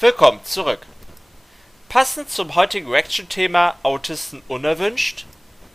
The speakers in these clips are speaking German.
Willkommen zurück. Passend zum heutigen Reaction-Thema Autisten unerwünscht,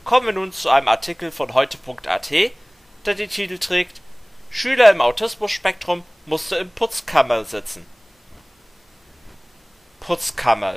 kommen wir nun zu einem Artikel von heute.at, der den Titel trägt Schüler im Autismus-Spektrum musste im Putzkammer sitzen. Putzkammer.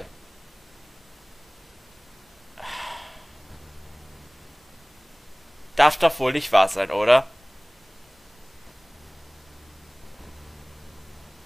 Darf doch wohl nicht wahr sein, oder?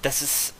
Das ist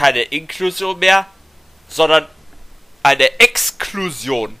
keine Inklusion mehr, sondern eine Exklusion.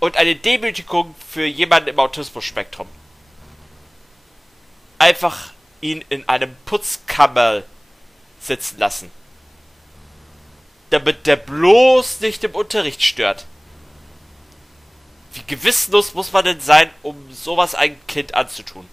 Und eine Demütigung für jemanden im Autismus-Spektrum. Einfach ihn in einem Putzkammer sitzen lassen. Damit der bloß nicht im Unterricht stört. Wie gewissenlos muss man denn sein, um sowas einem Kind anzutun?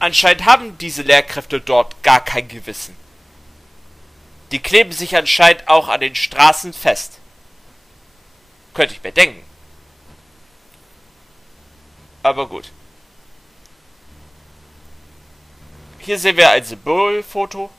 Anscheinend haben diese Lehrkräfte dort gar kein Gewissen. Die kleben sich anscheinend auch an den Straßen fest. Könnte ich mir denken. Aber gut. Hier sehen wir ein Symbolfoto,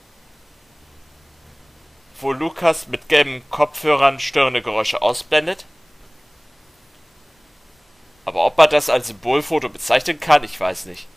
wo Lukas mit gelben Kopfhörern störende Geräusche ausblendet. Aber ob man das als Symbolfoto bezeichnen kann, ich weiß nicht.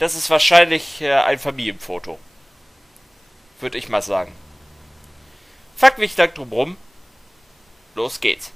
Das ist wahrscheinlich äh, ein Familienfoto. Würde ich mal sagen. Fuck mich lang drum rum. Los geht's.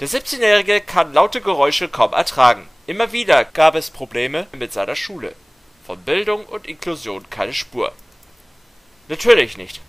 Der 17-Jährige kann laute Geräusche kaum ertragen. Immer wieder gab es Probleme mit seiner Schule. Von Bildung und Inklusion keine Spur. Natürlich nicht.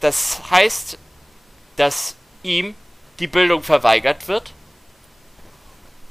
Das heißt, dass ihm die Bildung verweigert wird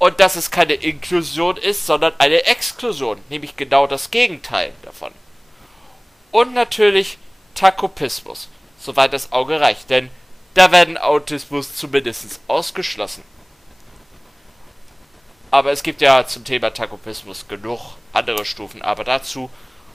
und dass es keine Inklusion ist, sondern eine Exklusion, nämlich genau das Gegenteil davon. Und natürlich Takopismus, soweit das Auge reicht, denn da werden Autismus zumindest ausgeschlossen. Aber es gibt ja zum Thema Takopismus genug andere Stufen, aber dazu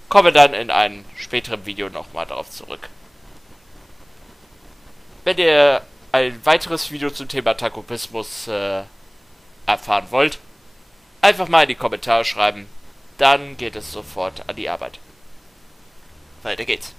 kommen wir dann in einem späteren Video nochmal darauf zurück. Wenn ihr ein weiteres Video zum Thema Takopismus äh, erfahren wollt, einfach mal in die Kommentare schreiben. Dann geht es sofort an die Arbeit. Weiter geht's.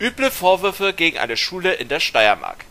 Üble Vorwürfe gegen eine Schule in der Steiermark.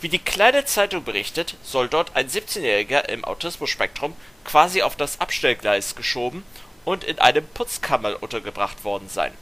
Wie die kleine Zeitung berichtet, soll dort ein 17-Jähriger im Autismus-Spektrum quasi auf das Abstellgleis geschoben und in einem Putzkammer untergebracht worden sein.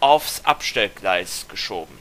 Aufs Abstellgleis geschoben.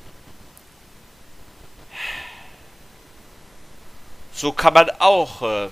So kann man auch äh,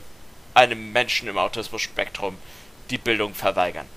einem Menschen im Autismus-Spektrum die Bildung verweigern.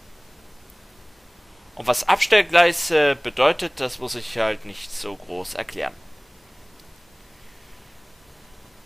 Und was Abstellgleis äh, bedeutet, das muss ich halt nicht so groß erklären.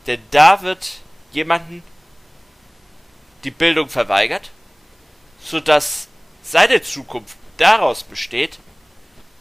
Denn da wird jemanden die Bildung verweigert, sodass seine Zukunft daraus besteht,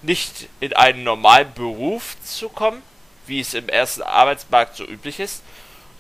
nicht in einen normalen Beruf zu kommen, wie es im ersten Arbeitsmarkt so üblich ist,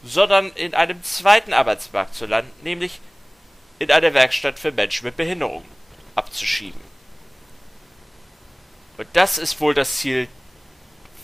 sondern in einem zweiten Arbeitsmarkt zu landen, nämlich in einer Werkstatt für Menschen mit Behinderung abzuschieben. Und das ist wohl das Ziel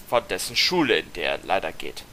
von dessen Schule, in der er leider geht.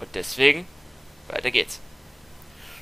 Und deswegen, weiter geht's.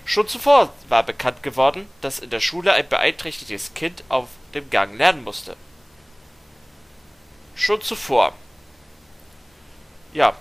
Schon zuvor war bekannt geworden, dass in der Schule ein beeinträchtigtes Kind auf dem Gang lernen musste. Schon zuvor. Ja,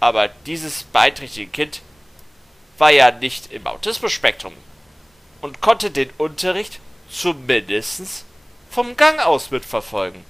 aber dieses beeinträchtigte Kind war ja nicht im Autismus-Spektrum und konnte den Unterricht zumindest vom Gang aus mitverfolgen.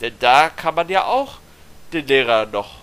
Denn da kann man ja auch den Lehrer noch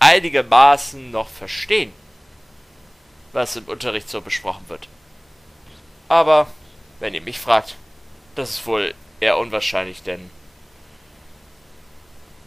einigermaßen noch verstehen, was im Unterricht so besprochen wird. Aber, wenn ihr mich fragt, das ist wohl eher unwahrscheinlich, denn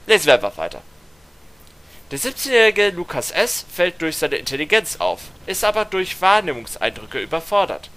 lesen wir einfach weiter. Der 17-jährige Lukas S. fällt durch seine Intelligenz auf, ist aber durch Wahrnehmungseindrücke überfordert.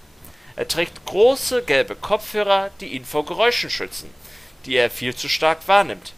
Er trägt große gelbe Kopfhörer, die ihn vor Geräuschen schützen, die er viel zu stark wahrnimmt.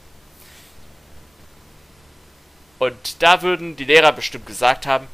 Und da würden die Lehrer bestimmt gesagt haben,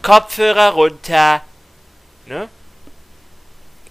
Kopfhörer runter. Ne?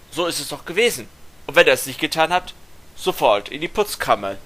So ist es doch gewesen. Und wenn ihr es nicht getan habt, sofort in die Putzkammer.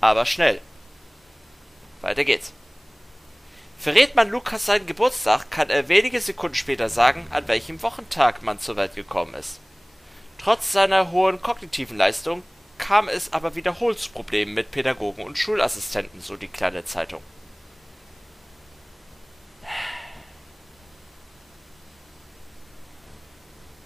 Aber schnell. Weiter geht's. Verrät man Lukas seinen Geburtstag, kann er wenige Sekunden später sagen, an welchem Wochentag man zur Welt gekommen ist. Trotz seiner hohen kognitiven Leistung kam es aber wiederholt zu Problemen mit Pädagogen und Schulassistenten, so die kleine Zeitung.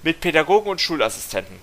Mit Pädagogen und Schulassistenten.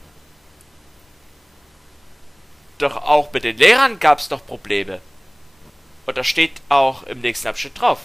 Doch auch mit den Lehrern gab es doch Probleme. Und das steht auch im nächsten Abschnitt drauf.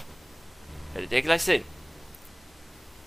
Werdet ihr gleich sehen.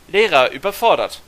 Lehrer überfordert.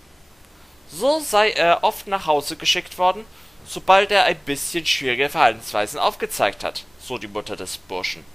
So sei er oft nach Hause geschickt worden, sobald er ein bisschen schwierige Verhaltensweisen aufgezeigt hat, so die Mutter des Burschen.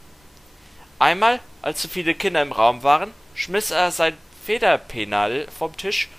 Einmal, als zu viele Kinder im Raum waren, schmiss er sein Federpenal vom Tisch,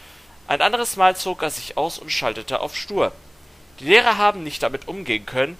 ein anderes Mal zog er sich aus und schaltete auf stur. Die Lehrer haben nicht damit umgehen können,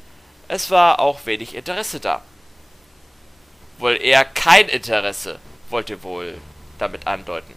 es war auch wenig Interesse da. Wohl eher kein Interesse, wollte wohl damit andeuten.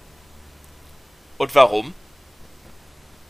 Und warum?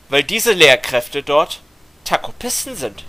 Weil diese Lehrkräfte dort Takopisten sind.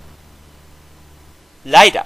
Leider.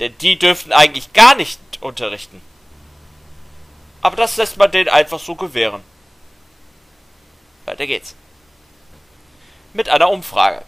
Denn die dürften eigentlich gar nicht unterrichten. Aber das lässt man denen einfach so gewähren. Weiter geht's. Mit einer Umfrage.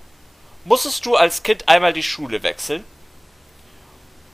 Musstest du als Kind einmal die Schule wechseln?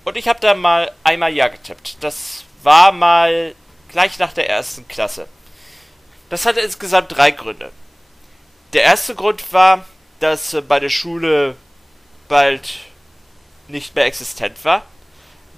Und ich habe da mal einmal Ja getippt. Das war mal gleich nach der ersten Klasse. Das hatte insgesamt drei Gründe. Der erste Grund war, dass bei der Schule bald nicht mehr existent war,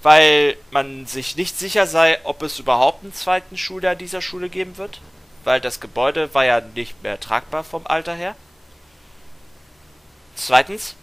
weil man sich nicht sicher sei, ob es überhaupt einen zweiten Schuljahr dieser Schule geben wird, weil das Gebäude war ja nicht mehr tragbar vom Alter her. Zweitens,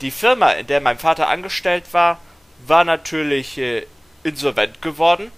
die Firma, in der mein Vater angestellt war, war natürlich äh, insolvent geworden.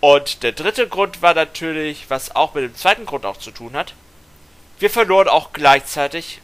Und der dritte Grund war natürlich, was auch mit dem zweiten Grund auch zu tun hat, wir verloren auch gleichzeitig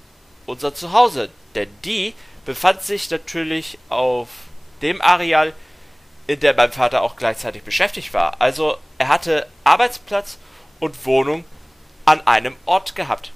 unser Zuhause, denn die befand sich natürlich auf dem Areal, in der mein Vater auch gleichzeitig beschäftigt war. Also er hatte Arbeitsplatz und Wohnung an einem Ort gehabt.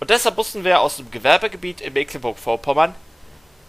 Und deshalb mussten wir aus dem Gewerbegebiet in Mecklenburg-Vorpommern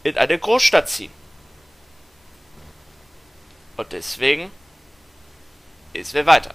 in eine Großstadt ziehen. Und deswegen ist wir weiter.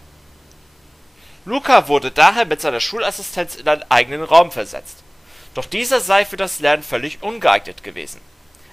Luca wurde daher mit seiner Schulassistenz in einen eigenen Raum versetzt. Doch dieser sei für das Lernen völlig ungeeignet gewesen.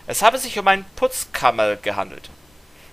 Es habe sich um einen Putzkammer gehandelt.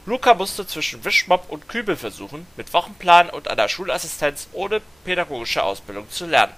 Luca musste zwischen Wischmopp und Kübel versuchen, mit Wochenplan und einer Schulassistenz ohne pädagogische Ausbildung zu lernen.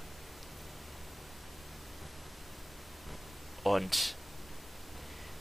Und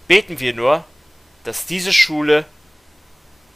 beten wir nur, dass diese Schule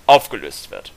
aufgelöst wird.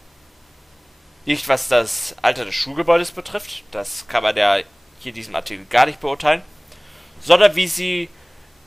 Nicht was das Alter des Schulgebäudes betrifft, das kann man ja hier in diesem Artikel gar nicht beurteilen, sondern wie sie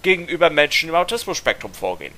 gegenüber Menschen im Autismus-Spektrum vorgehen.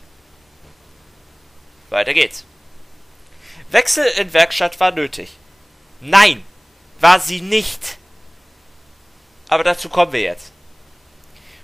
Weiter geht's. Wechsel in Werkstatt war nötig. Nein, war sie nicht. Aber dazu kommen wir jetzt.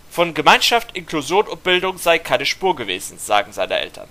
Von Gemeinschaft, Inklusion und Bildung sei keine Spur gewesen, sagen seine Eltern.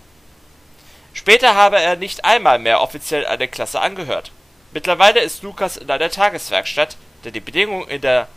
Später habe er nicht einmal mehr offiziell eine Klasse angehört. Mittlerweile ist Lukas in einer Tageswerkstatt, denn die Bedingungen in der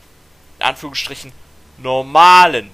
normalen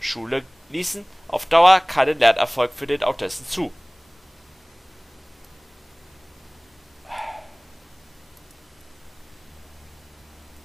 Schule ließen auf Dauer keinen Lernerfolg für den Autisten zu.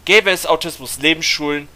Gäbe es Autismus-Lebensschulen,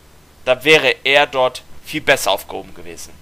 dann wäre er dort viel besser aufgehoben gewesen.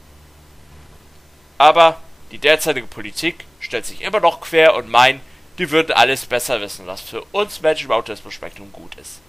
Aber die derzeitige Politik stellt sich immer noch quer und meint, die würden alles besser wissen, was für uns Menschen im Autismus-Spektrum gut ist.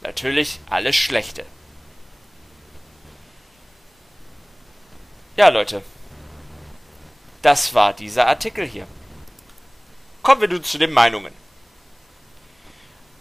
Natürlich alles Schlechte. Ja, Leute. Das war dieser Artikel hier. Kommen wir nun zu den Meinungen.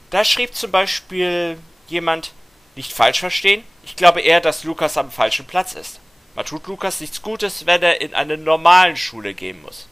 Da schrieb zum Beispiel jemand, nicht falsch verstehen, ich glaube eher, dass Lukas am falschen Platz ist. Man tut Lukas nichts Gutes, wenn er in eine normalen Schule gehen muss.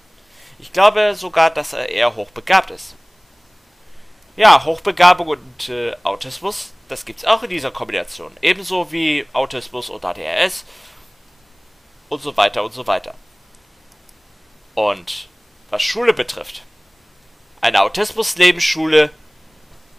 Ich glaube sogar, dass er eher hochbegabt ist. Ja, Hochbegabung und äh, Autismus, das gibt's auch in dieser Kombination. Ebenso wie Autismus und ADHS und so weiter und so weiter. Und was Schule betrifft, eine Autismus-Lebensschule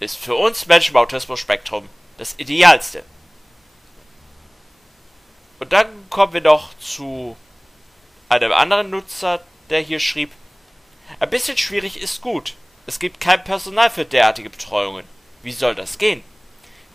ist für uns Menschen im Autismus-Spektrum das Idealste. Und dann kommen wir noch zu einem anderen Nutzer, der hier schrieb, Ein bisschen schwierig ist gut. Es gibt kein Personal für derartige Betreuungen. Wie soll das gehen?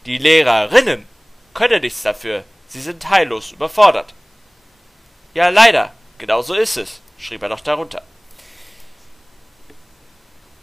Die Lehrerinnen können nichts dafür. Sie sind heillos überfordert. Ja, leider. Genau so ist es, schrieb er noch darunter.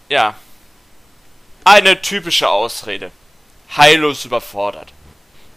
Ja. Eine typische Ausrede. Heillos überfordert.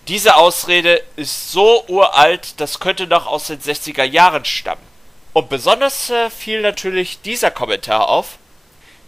Diese Ausrede ist so uralt, das könnte noch aus den 60er Jahren stammen. Und besonders äh, fiel natürlich dieser Kommentar auf.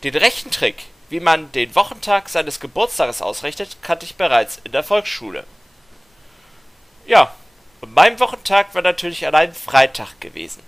Den rechten Trick, wie man den Wochentag seines Geburtstages ausrechnet, kannte ich bereits in der Volksschule. Ja, und mein Wochentag war natürlich einem Freitag gewesen.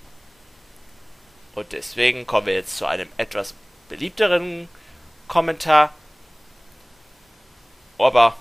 Und deswegen kommen wir jetzt zu einem etwas beliebteren Kommentar. Aber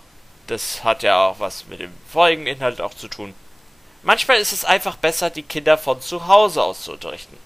das hat ja auch was mit dem vorigen Inhalt auch zu tun. Manchmal ist es einfach besser, die Kinder von zu Hause aus zu unterrichten.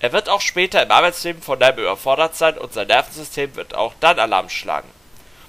Er wird auch später im Arbeitsleben von einem überfordert sein und sein Nervensystem wird auch dann Alarm schlagen.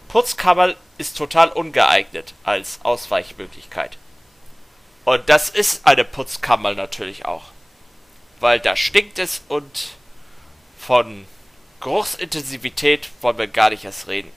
Putzkammer ist total ungeeignet als Ausweichmöglichkeit. Und das ist eine Putzkammer natürlich auch. Weil da stinkt es und von Geruchsintensivität wollen wir gar nicht erst reden.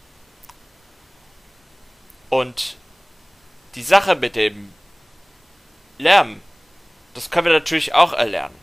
Und die Sache mit dem Lärm, das können wir natürlich auch erlernen.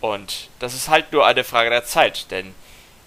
Und das ist halt nur eine Frage der Zeit, denn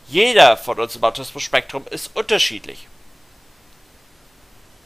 jeder von uns im Autismus-Spektrum ist unterschiedlich.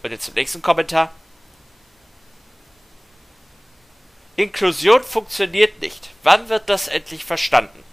Und jetzt zum nächsten Kommentar. Inklusion funktioniert nicht. Wann wird das endlich verstanden?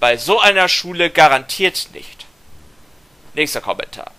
Bei so einer Schule garantiert nicht. Nächster Kommentar.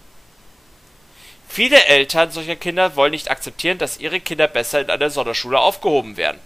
Viele Eltern solcher Kinder wollen nicht akzeptieren, dass ihre Kinder besser in einer Sonderschule aufgehoben werden.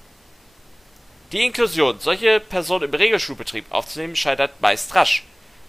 Die Inklusion, solche Personen im Regelschulbetrieb aufzunehmen, scheitert meist rasch.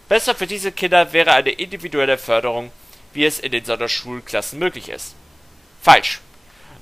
Besser für diese Kinder wäre eine individuelle Förderung, wie es in den Sonderschulklassen möglich ist. Falsch.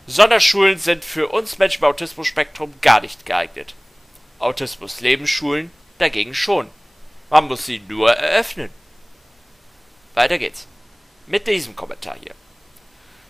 Sonderschulen sind für uns Menschen mit Autismus-Spektrum gar nicht geeignet. Autismus-Lebensschulen dagegen schon. Man muss sie nur eröffnen. Weiter geht's. Mit diesem Kommentar hier.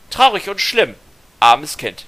Traurig und schlimm. Armes Kind.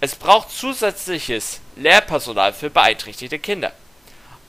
Es braucht zusätzliches Lehrpersonal für beeinträchtigte Kinder.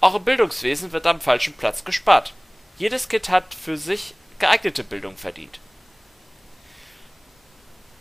Auch im Bildungswesen wird am falschen Platz gespart. Jedes Kind hat für sich geeignete Bildung verdient.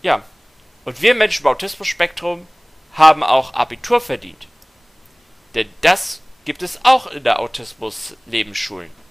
Ja, und wir Menschen im Autismus-Spektrum haben auch Abitur verdient. Denn das gibt es auch in der Autismus-Lebensschulen.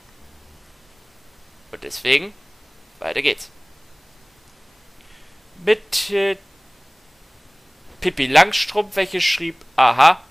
Und deswegen, weiter geht's. Mit äh, Pippi Langstrumpf, welche schrieb, aha,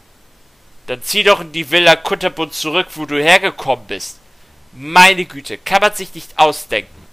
dann zieh doch in die Villa Kutterbund zurück, wo du hergekommen bist. Meine Güte, kann man sich nicht ausdenken.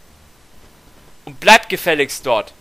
Und bleib gefälligst dort.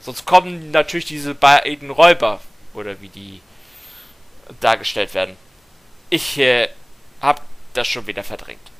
Sonst kommen natürlich diese beiden Räuber, oder wie die dargestellt werden. Ich äh, hab das schon wieder verdrängt.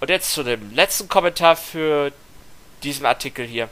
Und jetzt zu dem letzten Kommentar für diesen Artikel hier,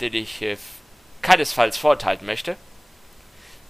den ich äh, keinesfalls vorenthalten möchte.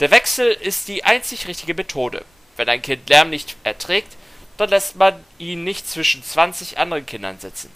Der Wechsel ist die einzig richtige Methode. Wenn ein Kind Lärm nicht erträgt, dann lässt man ihn nicht zwischen 20 anderen Kindern sitzen.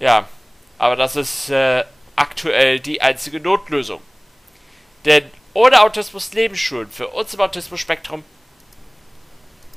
Ja, aber das ist äh, aktuell die einzige Notlösung. Denn ohne Autismus Lebensschulen für uns im Autismus-Spektrum,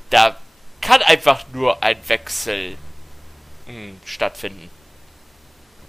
da kann einfach nur ein Wechsel mh, hm, stattfinden.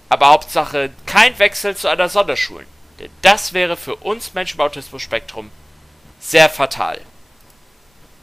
Aber Hauptsache kein Wechsel zu einer Sonderschule. Denn das wäre für uns Menschen im Autismus-Spektrum sehr fatal.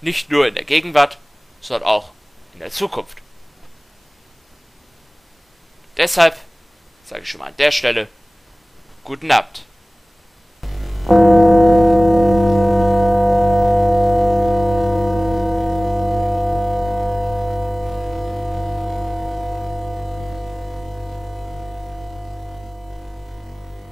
Nicht nur in der Gegenwart, sondern auch in der Zukunft. Deshalb sage ich schon mal an der Stelle guten Abend.